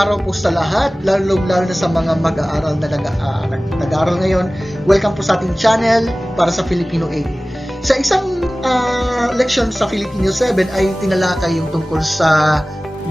Araw po sa lahat, lalo-lalo na sa mga mag-aaral na ah, nag- nag-aaral ngayon. Welcome po sa ating channel para sa Filipino 8. Sa isang ah, leksyon sa Filipino 7 ay tinalakay yung tungkol sa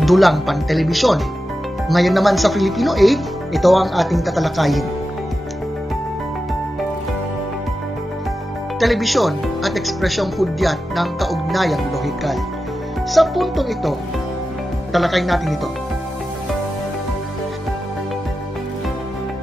dulang pan-telebisyon. Ngayon naman sa Filipino 8, ito ang ating tatalakayin. Telebisyon at ekspresyong hudyat ng kaugnayang lohikal. Sa puntong ito, talakayin natin ito.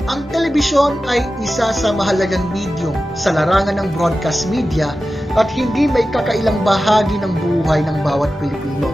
Ang telebisyon ay isa sa mahalagang medium sa larangan ng broadcast media at hindi may kakailang bahagi ng buhay ng bawat Pilipino.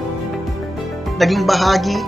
Naging bahagi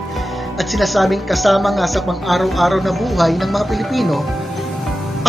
at sinasabing kasama nga sa pang-araw-araw na buhay ng mga Pilipino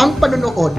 ang panonood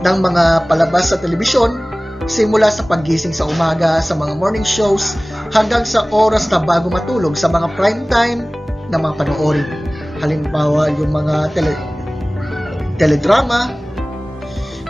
ng mga palabas sa telebisyon simula sa paggising sa umaga sa mga morning shows hanggang sa oras na bago matulog sa mga prime time na mga panoorin. Halimbawa, yung mga tele, teledrama,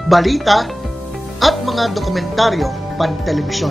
balita, at mga dokumentaryo pan-telebisyon.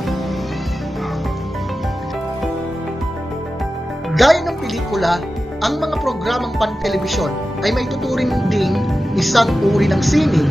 Gaya ng pelikula, ang mga programang pan-telebisyon ay may tuturing ding isang uri ng sining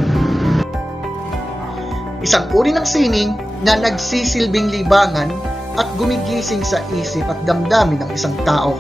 isang uri ng sining na nagsisilbing libangan at gumigising sa isip at damdamin ng isang tao.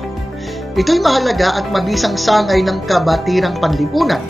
Ito'y mahalaga at mabisang sangay ng kabatirang panlipunan,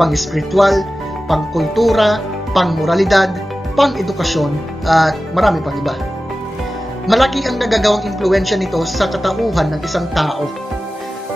pang-espiritual, pang-kultura, pang-moralidad, pang-edukasyon, at marami pang iba. Malaki ang nagagawang impluensya nito sa katauhan ng isang tao.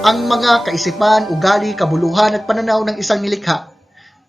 Ang mga kaisipan, ugali, kabuluhan at pananaw ng isang nilikha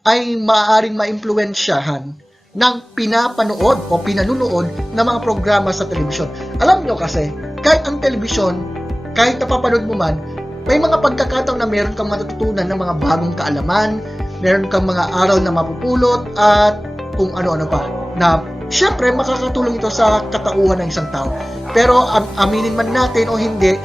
ay maaaring maimpluensyahan ng pinapanood o pinanunood ng mga programa sa telebisyon. Alam nyo kasi, kahit ang telebisyon, kahit napapanood mo man, may mga pagkakataon na meron kang matututunan ng mga bagong kaalaman, meron kang mga aral na mapupulot, at kung ano-ano pa. Na, syempre, makakatulong ito sa katauhan ng isang tao. Pero, am- aminin man natin o hindi,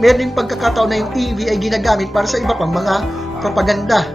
meron din pagkakataon na yung TV ay ginagamit para sa iba pang mga propaganda.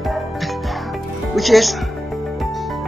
Which is,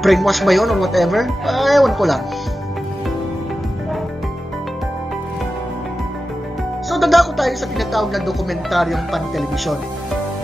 brainwash ba yun or whatever? Ah, ewan ko lang. So, dadako tayo sa tinatawag na dokumentaryong pan-television.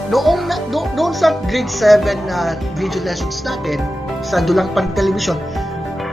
Noong, do, noon sa grade 7 na video lessons natin, sa dulang pan-television,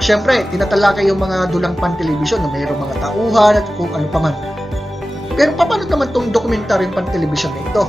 syempre, tinatalakay yung mga dulang pan-television na mayroong mga tauhan at kung ano pa man. Pero paano naman tong dokumentaryong pan-television na ito?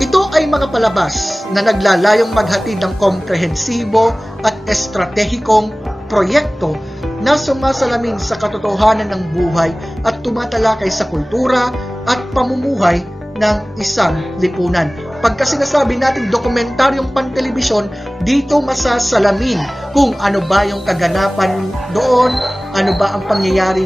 Ito ay mga palabas na naglalayong maghatid ng komprehensibo at estratehikong proyekto na sumasalamin sa katotohanan ng buhay at tumatalakay sa kultura at pamumuhay ng isang lipunan. Pagka sinasabi natin dokumentaryong pantelebisyon, dito masasalamin kung ano ba yung kaganapan doon, ano ba ang pangyayari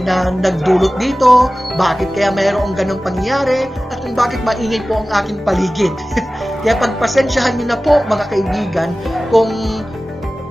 na nagdulot dito, bakit kaya mayroong ganong pangyayari, at kung bakit maingay po ang aking paligid. kaya pagpasensyahan nyo na po mga kaibigan kung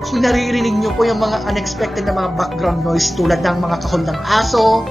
kung naririnig nyo po yung mga unexpected na mga background noise tulad ng mga kahol ng aso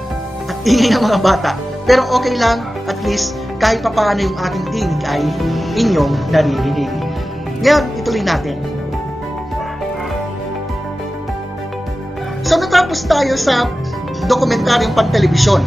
at ingay ng mga bata. Pero okay lang, at least kahit pa paano yung ating tinig ay inyong naririnig. Ngayon, ituloy natin. So natapos tayo sa dokumentaryong pan-telebisyon.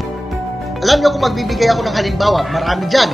Alam niyo kung magbibigay ako ng halimbawa, marami dyan.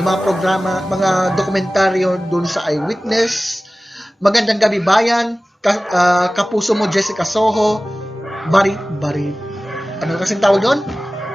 Yung mga programa, mga dokumentaryo dun sa Eyewitness, Magandang Gabi Bayan, ka, ah, Kapuso mo Jessica Soho, Bari, Bari, ano kasing tawag doon?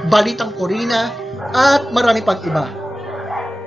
Balitang Corina, at marami pang iba.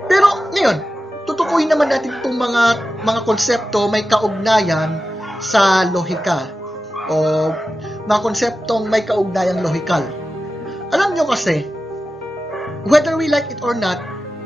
Pero ngayon, tutukuyin naman natin itong mga mga konsepto may kaugnayan sa lohika o mga konseptong may kaugnayang lohikal. Alam nyo kasi, whether we like it or not,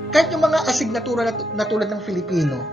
kahit yung mga asignatura na, na tulad ng Filipino,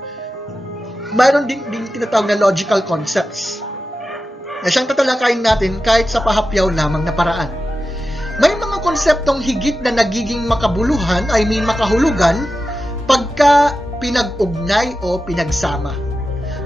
mayroon din, din tinatawag na logical concepts na siyang tatalakayin natin kahit sa pahapyaw lamang na paraan. May mga konseptong higit na nagiging makabuluhan, I mean makahulugan, pagka pinag-ugnay o pinagsama.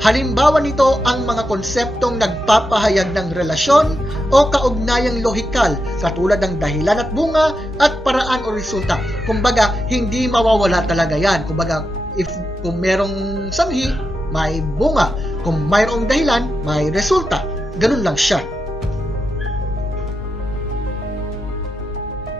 Halimbawa nito ang mga konseptong nagpapahayag ng relasyon o kaugnayang lohikal katulad ng dahilan at bunga at paraan o resulta. Kumbaga, hindi mawawala talaga yan. Kumbaga, if kung merong sanhi, may bunga. Kung mayroong dahilan, may resulta. Ganun lang siya.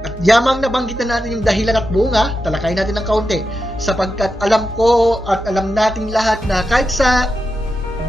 At yamang nabanggit na natin yung dahilan at bunga, talakayin natin ng kaunti. Sapagkat alam ko at alam nating lahat na kahit sa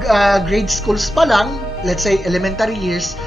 uh, grade schools pa lang, let's say elementary years,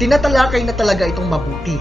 tinatalakay na talaga itong mabuti.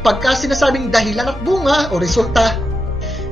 Pagka sinasabing dahilan at bunga o resulta,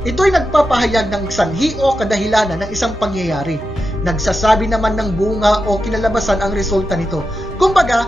ito ay nagpapahayag ng sanhi o kadahilanan ng isang pangyayari. Nagsasabi naman ng bunga o kinalabasan ang resulta nito. Kumbaga,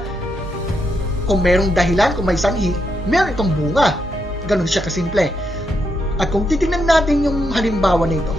kung merong dahilan, kung may sanhi, meron itong bunga. Ganun siya kasimple. At kung titingnan natin yung halimbawa nito,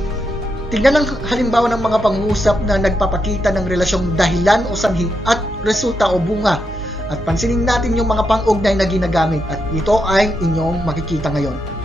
tingnan ang halimbawa ng mga pangusap na nagpapakita ng relasyong dahilan o sanhi at resulta o bunga. At pansinin natin yung mga pang-ugnay na ginagamit at ito ay inyong makikita ngayon.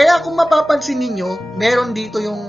Kaya kung mapapansin ninyo, meron dito yung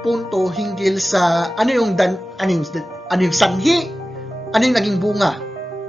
punto hinggil sa ano yung dan, ano yung, ano yung sanhi, ano yung naging bunga.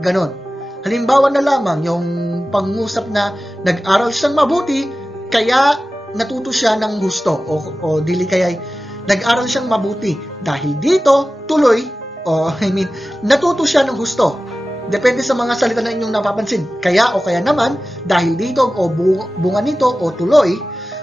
Ganon. Halimbawa na lamang yung pangusap na nag-aral siyang mabuti, kaya natuto siya ng gusto o, o dili kaya nag-aral siyang mabuti. Dahil dito, tuloy, o I mean, natuto siya ng gusto. Depende sa mga salita na inyong napapansin. Kaya o kaya naman, dahil dito o bunga, nito o tuloy,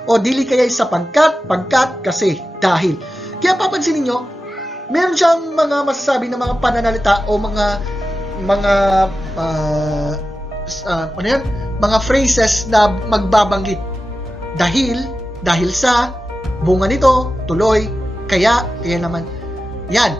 o dili kaya sapagkat, pagkat, kasi, dahil. Kaya papansin ninyo, meron siyang mga masasabi na mga pananalita o mga mga uh, uh, ano yan? mga phrases na magbabanggit dahil dahil sa bunga nito tuloy kaya kaya naman yan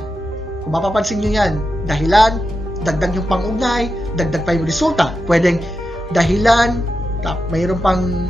kung mapapansin nyo yan dahilan dagdag yung pangugnay dagdag pa yung resulta pwedeng dahilan tap, mayroon pang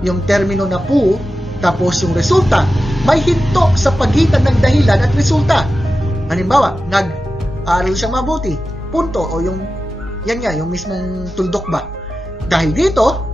yung termino na po tapos yung resulta may hinto sa pagitan ng dahilan at resulta halimbawa nag-aral siyang mabuti punto o yung yan nga, yung mismong tuldok ba. Dahil dito,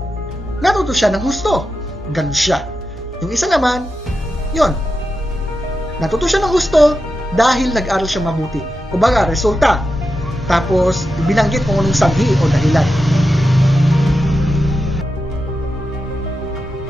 natuto siya ng husto. Ganun siya. Yung isa naman, yon Natuto siya ng husto dahil nag-aral siya mabuti. Kumbaga, resulta. Tapos, binanggit kung anong sanghi o dahilan.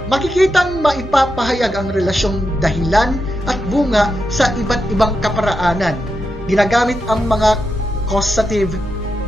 Makikitang maipapahayag ang relasyong dahilan at bunga sa iba't ibang kaparaanan. Ginagamit ang mga causative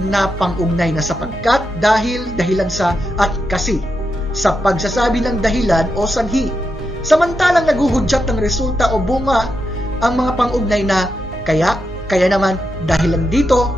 na pangugnay na sapagkat, dahil, dahilan sa, at kasi sa pagsasabi ng dahilan o sanhi. Samantalang naguhudyat ng resulta o bunga ang mga pangugnay na kaya, kaya naman dahilan dito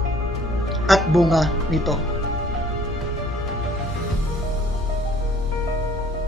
at bunga nito.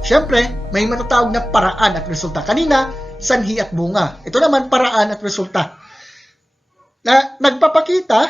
Siyempre, may matatawag na paraan at resulta. Kanina, sanhi at bunga. Ito naman, paraan at resulta. Na nagpapakita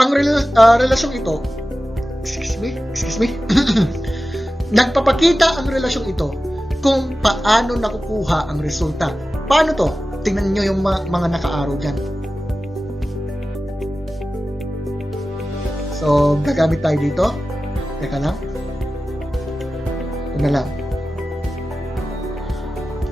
ang rela- uh, relasyong ito, excuse me, excuse me, nagpapakita ang relasyong ito kung paano nakukuha ang resulta. Paano to? Tingnan nyo yung ma- mga nakaaraw dyan. So, gagamit tayo dito. Teka lang. Ito na lang.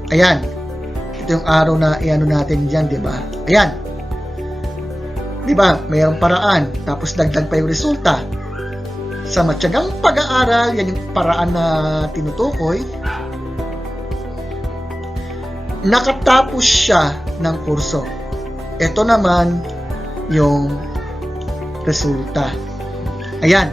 Ayan. Ito yung araw na iano natin dyan, di ba? Ayan. Di ba? Mayroong paraan. Tapos dagdag pa yung resulta. Sa matyagang pag-aaral, yan yung paraan na tinutukoy. Nakatapos siya ng kurso. Ito naman yung resulta. Ayan.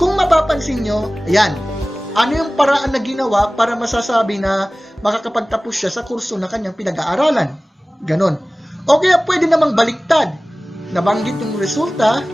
Kung mapapansin nyo, ayan. Ano yung paraan na ginawa para masasabi na makakapagtapos siya sa kurso na kanyang pinag-aaralan? Ganon. O kaya pwede namang baliktad nabanggit yung resulta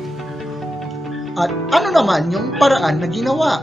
at ano naman yung paraan na ginawa.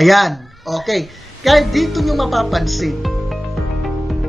Ayan, okay. Kaya dito nyo mapapansin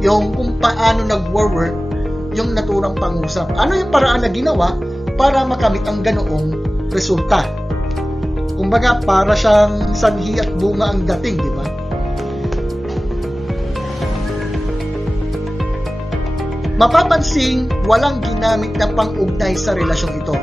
yung kung paano nag-work yung naturang pangusap. Ano yung paraan na ginawa para makamit ang ganoong resulta. Kumbaga, para siyang sanhi at bunga ang dating, di ba? Mapapansin, walang ginamit na pang-ugnay sa relasyong ito.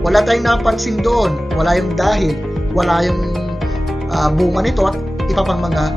Wala tayong napansin doon. Wala yung dahil. Wala yung uh, bunga nito at iba pang mga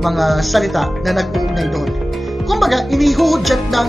mga salita na nag-uugnay doon. Kumbaga, inihuhudyat ng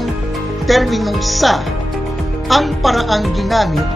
terminong sa ang paraang ginamit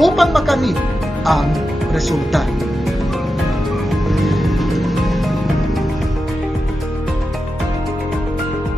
upang makamit ang resulta.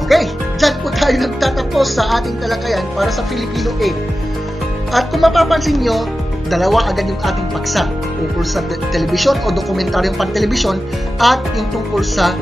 Okay, dyan po tayo nagtatapos sa ating talakayan para sa Filipino 8. At kung mapapansin nyo, dalawa agad yung ating paksa tungkol sa te- telebisyon o dokumentaryong pan-telebisyon at yung tungkol sa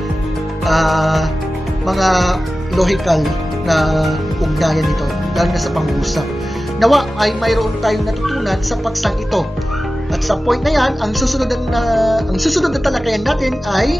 ah, mga logical na ugnayan nito, lalo na sa pangusap. Nawa ay mayroon tayong natutunan sa paksang ito. At sa point na yan, ang susunod na ang susunod na talakayan natin ay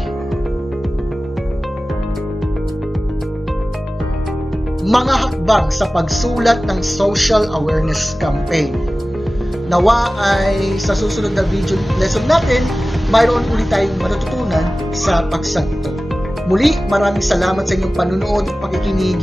mga hakbang sa pagsulat ng social awareness campaign. Nawa ay sa susunod na video lesson natin, mayroon ulit tayong matututunan sa paksang ito. Muli, maraming salamat sa inyong panunood at pakikinig.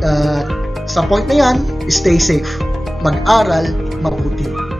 Uh, sa point na yan, stay safe. Mag-aral mabuti.